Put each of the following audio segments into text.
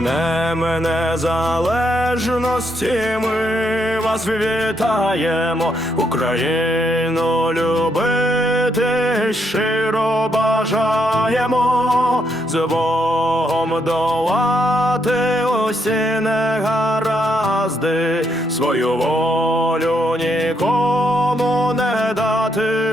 незалежності ми вас вітаємо, Україну любити щиро бажаємо, з Богом долати усі негаразди, свою волю нікому не дати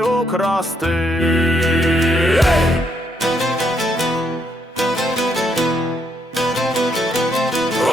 украсти.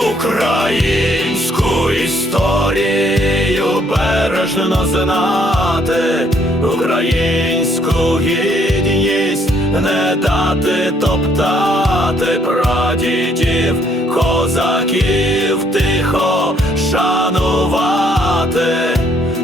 Українську історію бережно знати, українську гідність не дати топтати прадідів, козаків тихо шанувати,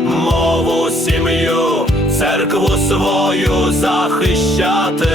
мову, сім'ю, церкву свою захищати.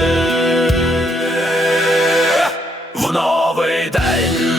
В новий день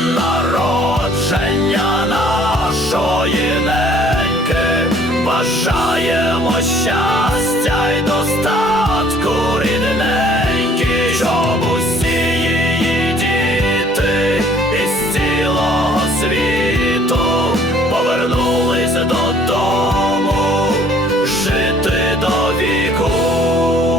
народження нашої неньки бажаємо щастя